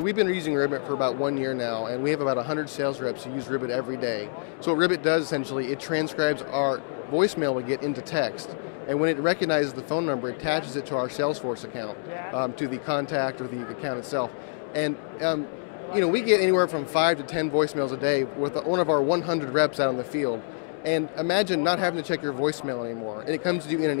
we've been using Ribbit for about one year now, and we have about 100 sales reps who use Ribbit every day. So what Ribbit does essentially, it transcribes our voicemail we get into text, and when it recognizes the phone number, it attaches it to our Salesforce account, um, to the contact or the account itself. And um, you know, we get anywhere from five to 10 voicemails a day with one of our 100 reps out in the field. And imagine not having to check your voicemail anymore. And it comes to you in an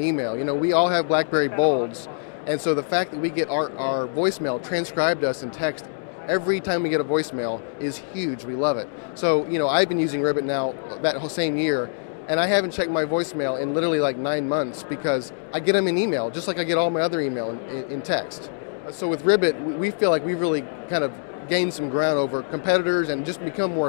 email. You know, we all have BlackBerry Bolds. And so the fact that we get our, our voicemail transcribed to us in text every time we get a voicemail is huge. We love it. So, you know, I've been using Ribbit now that whole same year, and I haven't checked my voicemail in literally like nine months because I get them in email, just like I get all my other email in, in, in text. So with Ribbit, we feel like we've really kind of gained some ground over competitors and just become more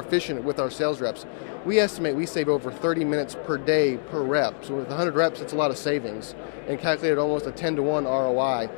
efficient with our sales reps. We estimate we save over 30 minutes per day per rep. So with 100 reps, it's a lot of savings and calculated almost a 10 to 1 ROI.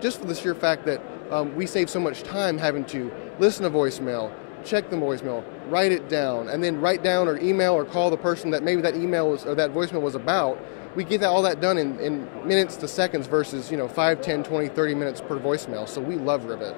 Just for the sheer fact that um, we save so much time having to listen to voicemail, check the voicemail, write it down, and then write down or email or call the person that maybe that email was, or that voicemail was about. We get that, all that done in, in minutes to seconds versus you know 5, 10, 20, 30 minutes per voicemail. So we love Ribbit.